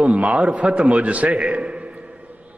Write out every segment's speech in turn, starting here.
تو معرفت مجھ سے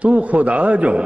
تو خدا جو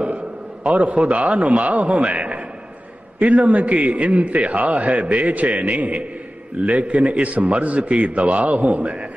اور خدا نما ہوں میں۔ علم کی انتہا ہے بے چینی، لیکن اس مرض کی دوا ہوں میں۔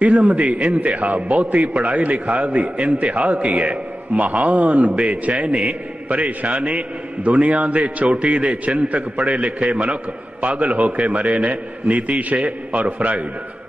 علم دی انتہا، بہتی پڑھائی لکھا دی انتہا کی ہے۔ مہان بے چینی، پریشانی، دنیا دے چوٹی دے چنتک پڑھے لکھے منک پاگل ہو کے مرے نے نیتیشے اور فرائڈ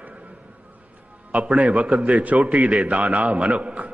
ਆਪਣੇ ਵਕਤ ਦੇ ਚੋਟੀ ਦੇ ਦਾਨਾ ਮਨੁੱਖ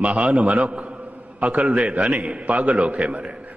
ਮਹਾਨ ਮਨੁੱਖ ਅਕਲ ਦੇ ਧਨੀ ਪਾਗਲ ਹੋ ਕੇ ਮਰੇ ਨੇ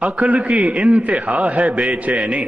ਅਕਲ ਕੀ ਇੰਤਹਾ ਹੈ ਬੇਚੈਨੀ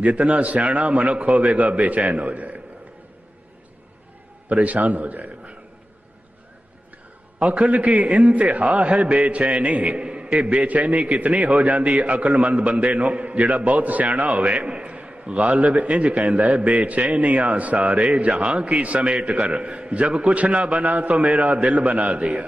जितना सियाणा मनुख होवेगा बेचैन हो जाएगा परेशान हो जाएगा अकल की इंतहा है बेचैनी ਇਹ ਬੇਚੈਨੀ ਕਿਤਨੀ ਹੋ ਜਾਂਦੀ ਹੈ ਅਕਲਮੰਦ ਬੰਦੇ ਨੂੰ ਜਿਹੜਾ ਬਹੁਤ ਸਿਆਣਾ ਹੋਵੇ ਗਾਲਬ ਇੰਜ ਕਹਿੰਦਾ ਹੈ ਬੇਚੈਨੀਆਂ ਸਾਰੇ ਜਹਾਂ ਕੀ ਸਮੇਟ ਕਰ ਜਬ ਕੁਛ ਨਾ ਬਨਾ ਤਾਂ ਮੇਰਾ ਦਿਲ ਬਣਾ ਦਿਆ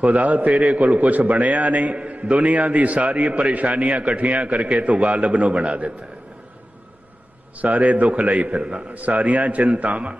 ਖੁਦਾ ਤੇਰੇ ਕੋਲ ਕੁਛ ਬਣਿਆ ਨਹੀਂ ਦੁਨੀਆ ਦੀ ਸਾਰੀ ਪਰੇਸ਼ਾਨੀਆਂ ਇਕੱਠੀਆਂ ਕਰਕੇ ਤੂੰ ਗਾਲਬ ਨੂੰ ਬਣਾ ਦਿੱਤਾ ਹੈ ਸਾਰੇ ਦੁੱਖ ਲਈ ਫਿਰਦਾ ਸਾਰੀਆਂ ਚਿੰਤਾਵਾਂ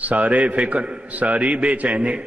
ਸਾਰੇ ਫਿਕਰ ਸਾਰੀ ਬੇਚੈਨੀ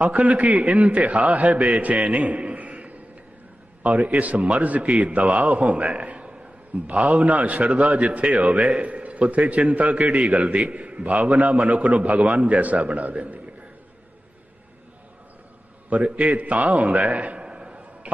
अकल की इंतहा है बेचैनी और इस मर्ज की दवा हूं मैं ਭਾਵਨਾ ਸ਼ਰਧਾ ਜਿੱਥੇ ਹੋਵੇ, ਉੱਥੇ ਚਿੰਤਾ ਕਿਹੜੀ ਗੱਲ ਦੀ? ਭਾਵਨਾ ਮਨੁੱਖ ਨੂੰ ਭਗਵਾਨ ਜੈਸਾ ਬਣਾ ਦਿੰਦੀ ਹੈ। ਪਰ ਇਹ ਤਾਂ ਹੁੰਦਾ ਹੈ,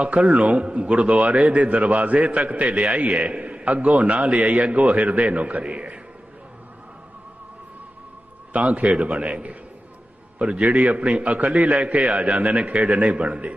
ਅਕਲ ਨੂੰ ਗੁਰਦੁਆਰੇ ਦੇ ਦਰਵਾਜ਼ੇ ਤੱਕ ਤੇ ਲਿਆਈ ਹੈ, ਅੱਗੋਂ ਨਾ ਲਿਆਈ, ਅੱਗੋਂ ਹਿਰਦੇ ਨੂੰ ਕਰੀਏ ਤਾਂ ਖੇਡ ਬਣੇਗੀ। ਪਰ ਜਿਹੜੀ ਆਪਣੀ ਅਕਲ ਹੀ ਲੈ ਕੇ ਆ ਜਾਂਦੇ ਨੇ, ਖੇਡ ਨਹੀਂ ਬਣਦੀ।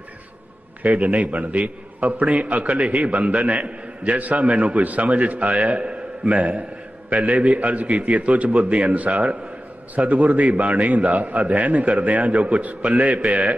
ਖੇਡ ਨਹੀਂ ਬਣਦੀ। ਆਪਣੀ ਅਕਲ ਹੀ ਬੰਧਨ ਹੈ। ਜੈਸਾ ਮੈਨੂੰ ਕੋਈ ਸਮਝ ਆਇਆ ਮੈਂ ਪਹਿਲੇ ਵੀ ਅਰਜ਼ ਕੀਤੀ ਹੈ ਤੁਚ ਬੁੱਧੀ ਅਨਸਾਰ। ਸਤਿਗੁਰ ਦੀ ਬਾਣੀ ਦਾ ਅਧਿਐਨ ਕਰਦੇ ਆ ਜੋ ਕੁਝ ਪੱਲੇ ਪਿਆ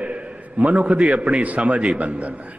ਮਨੁੱਖ ਦੀ ਆਪਣੀ ਸਮਝ ਹੀ ਬੰਧਨ ਹੈ।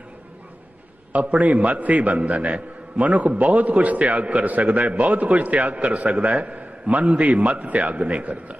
ਆਪਣੀ ਮਤ ਹੀ ਬੰਧਨ ਹੈ। ਮਨੁੱਖ ਬਹੁਤ ਕੁਝ ਤਿਆਗ ਕਰ ਸਕਦਾ ਹੈ, ਬਹੁਤ ਕੁਝ ਤਿਆਗ ਕਰ ਸਕਦਾ ਹੈ, ਮਨ ਦੀ ਮਤ ਤਿਆਗ ਨਹੀਂ ਕਰਦਾ।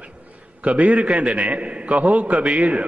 ਕਬੀਰ ਕਹਿੰਦੇ ਨੇ, ਕਹੋ ਕਬੀਰ,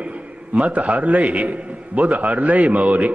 ਮਤ ਹਰ ਲਈ, ਬੁੱਧ ਹਰ ਲਈ ਮੋਰੀ।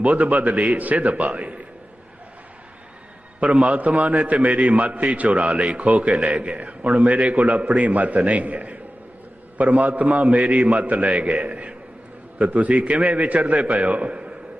ਬੁੱਧ ਬਦਲੀ ਸਿੱਧ ਪਾਏ। ਪਰਮਾਤਮਾ ਨੇ ਤੇ ਮੇਰੀ ਮਤ ਹੀ ਚੁਰਾ ਲਈ, ਖੋ ਕੇ ਲੈ ਗਏ। ਹੁਣ ਮੇਰੇ ਕੋਲ ਆਪਣੀ ਮਤ ਨਹੀਂ ਹੈ। ਪਰਮਾਤਮਾ ਮੇਰੀ ਮਤ ਲੈ ਗਿਆ ਤਾਂ ਤੁਸੀਂ ਕਿਵੇਂ ਵਿਚਰਦੇ ਪਏ ਹੋ?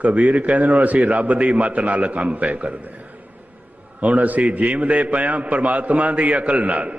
ਕਬੀਰ ਕਹਿੰਦੇ ਨੇ ਅਸੀਂ ਰੱਬ ਦੀ ਮਤ ਨਾਲ ਕੰਮ ਪਏ ਕਰਦੇ ਹਾਂ। ਹੁਣ ਅਸੀਂ ਜੀਵਦੇ ਪਏ ਹਾਂ ਪਰਮਾਤਮਾ ਦੀ ਅਕਲ ਨਾਲ।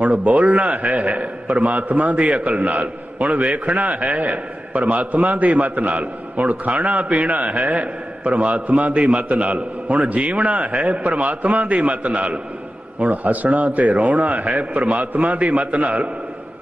ਹੁਣ ਬੋਲਣਾ ਹੈ ਪਰਮਾਤਮਾ ਦੀ ਅਕਲ ਨਾਲ। ਹੁਣ ਵੇਖਣਾ ਹੈ ਪਰਮਾਤਮਾ ਦੀ ਮਤ ਨਾਲ। ਹੁਣ ਖਾਣਾ ਪੀਣਾ ਹੈ ਪਰਮਾਤਮਾ ਦੀ ਮਤ ਨਾਲ। ਹੁਣ ਜੀਵਣਾ ਹੈ ਪਰਮਾਤਮਾ ਦੀ ਮਤ ਨਾਲ। ਹੁਣ ਹੱਸਣਾ ਤੇ ਰੋਣਾ ਹੈ ਪਰਮਾਤਮਾ ਦੀ ਮਤ ਨਾਲ।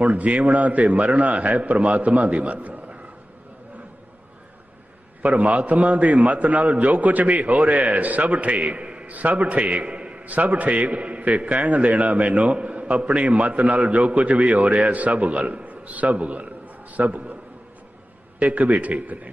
ਹੁਣ ਜੀਵਣਾ ਤੇ ਮਰਨਾ ਹੈ ਪਰਮਾਤਮਾ ਦੀ ਮਤ ਨਾਲ। ਪਰਮਾਤਮਾ ਦੀ ਮਤ ਨਾਲ ਜੋ ਕੁਝ ਵੀ ਹੋ ਰਿਹਾ ਹੈ, ਸਭ ਠੀਕ ਸਭ ਠੀਕ ਸਭ ਠੀਕ। ਤੇ ਕਹਿਣ ਦੇਣਾ ਮੈਨੂੰ ਆਪਣੀ ਮਤ ਨਾਲ ਜੋ ਕੁਝ ਵੀ ਹੋ ਰਿਹਾ ਸਭ ਗਲ ਸਭ ਗਲ ਸਭ ਗਲ ਇੱਕ ਵੀ ਠੀਕ ਨਹੀਂ।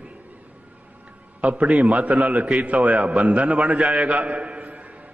ਆਪਣੀ ਮਤ ਨਾਲ ਕੀਤਾ ਹੋਇਆ ਬੰਧਨ ਬਣ ਜਾਏਗਾ।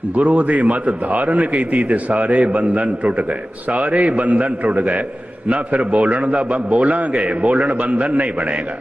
ਗੁਰੂ ਦੀ ਮਤ ਧਾਰਨ ਕੀਤੀ ਤੇ ਸਾਰੇ ਬੰਧਨ ਟੁੱਟ ਗਏ। ਸਾਰੇ ਬੰਧਨ ਟੁੱਟ ਗਏ। ਨਾ ਫਿਰ ਬੋਲਣ ਦਾ ਬੋਲਾਂਗੇ, ਬੋਲਣ ਬੰਧਨ ਨਹੀਂ ਬਣੇਗਾ।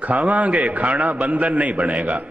ਖਾਵਾਂਗੇ, ਖਾਣਾ ਬੰਧਨ ਨਹੀਂ ਬਣੇਗਾ।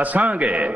ਹੱਸਾਂਗੇ,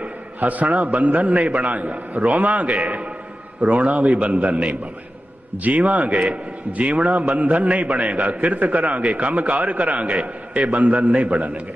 ਹੱਸਣਾ ਬੰਧਨ ਨਹੀਂ ਬਣਾਏਗਾ। ਰੋਵਾਂਗੇ, ਰੋਣਾ ਵੀ ਬੰਧਨ ਨਹੀਂ ਬਣੇਗਾ ਜੀਵਾਂਗੇ, ਜੀਵਣਾ ਬੰਧਨ ਨਹੀਂ ਬਣੇਗਾ, ਕਿਰਤ ਕਰਾਂਗੇ, ਕੰਮਕਾਰ ਕਰਾਂਗੇ, ਇਹ ਬੰਧਨ ਨਹੀਂ ਬਣਨਗੇ।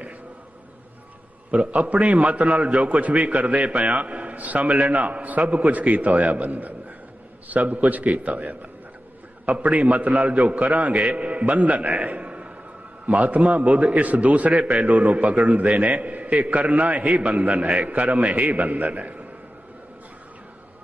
ਪਰ ਆਪਣੀ ਮਤ ਨਾਲ ਜੋ ਕੁਝ ਵੀ ਕਰਦੇ ਪਿਆ, ਸਮਝ ਲੈਣਾ, ਸਭ ਕੁਝ ਕੀਤਾ ਹੋਇਆ ਬੰਧਨ, ਸਭ ਕੁਝ ਕੀਤਾ ਹੋਇਆ ਬੰਧਨ। ਆਪਣੀ ਮਤ ਨਾਲ ਜੋ ਕਰਾਂਗੇ, ਬੰਧਨ ਹੈ। ਮਹਾਤਮਾ ਬੁੱਧ ਇਸ ਦੂਸਰੇ ਪਹਿਲੂ ਨੂੰ ਪਕੜਦੇ ਨੇ, ਇਹ ਕਰਨਾ ਹੀ ਬੰਧਨ ਹੈ, ਕਰਮ ਹੀ ਬੰਧਨ ਹੈ।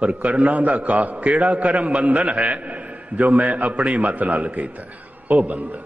ਪਰ ਕਰਨਾ ਦਾ ਕਾ, ਕਿਹੜਾ ਕਰਮ ਬੰਧਨ ਹੈ ਜੋ ਮੈਂ ਆਪਣੀ ਮਤ ਨਾਲ ਕੀਤਾ ਉਹ ਬੰਧਨ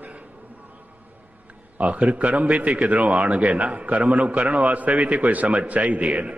ਆਖਰ ਕਰਮ ਵੀ ਤੇ ਕਿਧਰੋਂ ਆਣਗੇ ਨਾ? ਕਰਮ ਨੂੰ ਕਰਨ ਵਾਸਤੇ ਵੀ ਤੇ ਕੋਈ ਸਮਝ ਚਾਹੀਦੀ ਹੈ ਨਾ?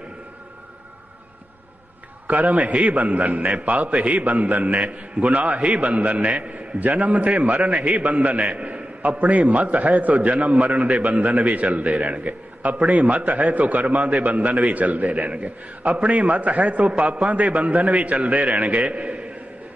ਕਰਮ ਹੀ ਬੰਧਨ ਨੇ, ਪਾਪ ਹੀ ਬੰਧਨ ਨੇ, ਗੁਨਾਹ ਹੀ ਬੰਧਨ ਨੇ, ਜਨਮ ਤੇ ਮਰਨ ਹੀ ਬੰਧਨ ਹੈ ਆਪਣੀ ਮਤ ਹੈ ਤਾਂ ਜਨਮ ਮਰਨ ਦੇ ਬੰਧਨ ਵੀ ਚੱਲਦੇ ਰਹਿਣਗੇ। ਆਪਣੀ ਮਤ ਹੈ ਤਾਂ ਕਰਮਾਂ ਦੇ ਬੰਧਨ ਵੀ ਚਲਦੇ ਰਹਿਣਗੇ। ਆਪਣੀ ਮਤ ਹੈ ਤਾਂ ਪਾਪਾਂ ਦੇ ਬੰਧਨ ਵੀ ਚੱਲਦੇ ਰਹਿਣਗੇ।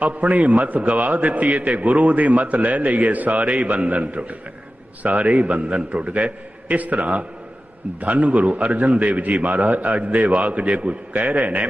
ਆਪਣੀ ਮਤ ਗਵਾ ਦਿੱਤੀ ਹੈ ਤੇ ਗੁਰੂ ਦੀ ਮਤ ਲੈ ਲਈਏ ਸਾਰੇ ਹੀ ਬੰਧਨ ਟੁੱਟ ਗਏ। ਸਾਰੇ ਹੀ ਬੰਧਨ ਟੁੱਟ ਗਏ। ਇਸ ਤਰ੍ਹਾਂ ਧੰਨ ਗੁਰੂ ਅਰਜਨ ਦੇਵ ਜੀ ਮਹਾਰਾਜ, ਅੱਜ ਦੇ ਵਾਕ ਜੇ ਕੁਝ ਕਹਿ ਰਹੇ ਨੇ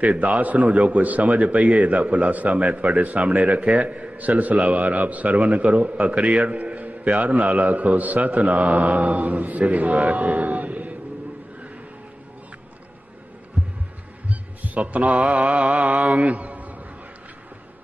ਤੇ ਦਾਸ ਨੂੰ ਜੋ ਕੁਝ ਸਮਝ ਪਈਏ ਇਹਦਾ ਖੁਲਾਸਾ ਮੈਂ ਤੁਹਾਡੇ ਸਾਹਮਣੇ ਰੱਖਿਆ। ਸਿਲਸਿਲਾਵਾਰ ਆਪ ਸਰਵਨ ਕਰੋ। ਅਖਰੀ ਅਰਥ ਪਿਆਰ ਨਾਲ ਆਖੋ ਸਤਨਾਮ ਸ੍ਰੀ ਵਾਹਿਗੁਰੂ। ਸਤਨਾਮ।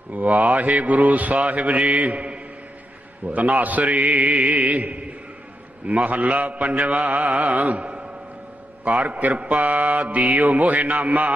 ਵਾਹਿਗੁਰੂ ਸਾਹਿਬ ਜੀ ਤਨਾਸਰੀ ਮਹੱਲਾ ਪੰਜਵਾ। ਕਰ ਕਿਰਪਾ ਦੀਓ ਮੋਹਿ ਨਾਮਾ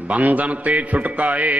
ਬੰਧਨ ਤੇ ਛੁਟਕਾਏ।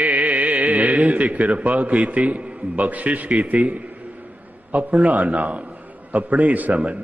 ਮੇਰੇ ਤੇ ਕਿਰਪਾ ਕੀਤੀ ਬਖਸ਼ਿਸ਼ ਕੀਤੀ ਆਪਣਾ ਨਾਮ ਆਪਣੀ ਸਮਝ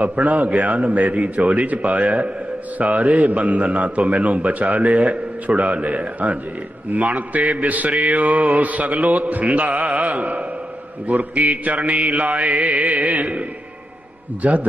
ਆਪਣਾ ਗਿਆਨ ਮੇਰੀ ਝੋਲੀ ਚ ਪਾਇਆ। ਸਾਰੇ ਬੰਧਨਾਂ ਤੋਂ ਮੈਨੂੰ ਬਚਾ ਲਿਆ ਛੁਡਾ ਲਿਆ। ਹਾਂਜੀ ਮਨ ਤੇ ਬਿਸਰਿਓ ਸਗਲੋ ਧੰਦਾ ਗੁਰ ਕੀ ਚਰਣੀ ਲਾਏ ਜਦ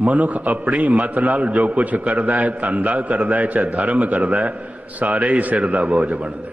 ਮਨੁੱਖ ਆਪਣੀ ਮਤ ਨਾਲ ਜੋ ਕੁਝ ਕਰਦਾ ਹੈ ਧੰਦਾ ਕਰਦਾ ਹੈ ਚਾਹੇ ਧਰਮ ਕਰਦਾ ਹੈ ਸਾਰੇ ਹੀ ਸਿਰ ਦਾ ਬੋਝ ਬਣਦੇ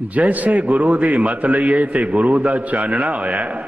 ਜੈਸੇ ਗੁਰੂ ਦੀ ਮਤ ਲਈਏ ਤੇ ਗੁਰੂ ਦਾ ਚਾਨਣਾ ਹੋਇਆ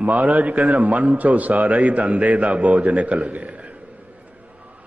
ਮਹਾਰਾਜ ਕਹਿੰਦੇ ਨੇ, ਮਨ ਚੋਂ ਸਾਰਾ ਹੀ ਧੰਦੇ ਦਾ ਬੋਝ ਨਿਕਲ ਗਿਆ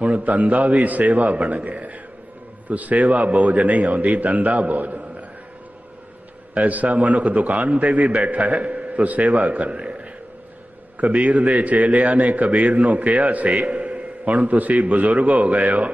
ਹੁਣ ਧੰਦਾ ਵੀ ਸੇਵਾ ਬਣ ਗਿਆ ਤੋ ਸੇਵਾ ਬੋਝ ਨਹੀਂ ਆਉਂਦੀ ਧੰਦਾ ਬੋਝ ਹੁੰਦਾ ਐਸਾ ਮਨੁੱਖ ਦੁਕਾਨ ਤੇ ਵੀ ਬੈਠਾ ਹੈ ਤੋ ਸੇਵਾ ਕਰ ਰਿਹਾ ਹੈ ਕਬੀਰ ਦੇ ਚੇਲਿਆਂ ਨੇ ਕਬੀਰ ਨੂੰ ਕਿਹਾ ਸੀ ਹੁਣ ਤੁਸੀਂ ਬਜ਼ੁਰਗ ਹੋ ਗਏ ਹੋ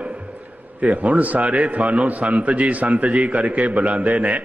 ਤੇ ਹੁਣ ਸਾਰੇ ਤੁਹਾਨੂੰ ਸੰਤ ਜੀ ਸੰਤ ਜੀ ਕਰਕੇ ਬੁਲਾਉਂਦੇ ਨੇ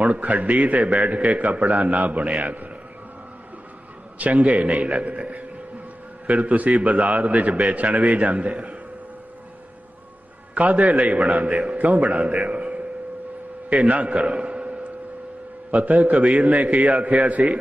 ਹੁਣ ਖੱਡੀ ਤੇ ਬੈਠ ਕੇ ਕਪੜਾ ਨਾ ਬੁਣਿਆ ਕਰੋ। ਚੰਗੇ ਨਹੀਂ ਲੱਗਦੇ। ਫਿਰ ਤੁਸੀਂ ਬਾਜ਼ਾਰ ਦੇ ਵਿੱਚ ਵੇਚਣ ਵੀ ਜਾਂਦੇ ਹੋ। ਕਾਦੇ ਲਈ ਬਣਾਉਂਦੇ ਹੋ? ਕਿਉਂ ਬਣਾਉਂਦੇ ਹੋ? ਇਹ ਨਾ ਕਰੋ। ਪਤਾ ਹੈ ਕਬੀਰ ਨੇ ਕੀ ਆਖਿਆ ਸੀ?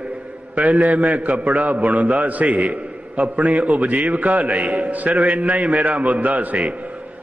ਪਹਿਲੇ ਮੈਂ ਕਪੜਾ ਬੁਣਦਾ ਸੀ, ਆਪਣੀ ਉਪਜੀਵਕਾ ਲਈ। ਸਿਰਫ ਇੰਨਾ ਹੀ ਮੇਰਾ ਮੁੱਦਾ ਸੀ।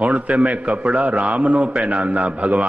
ਹੁਣ ਤੇ ਮੈਂ ਕਪੜਾ RAM ਨੂੰ ਪਹਿਨਾਨਾ, ਭਗਵਾਨ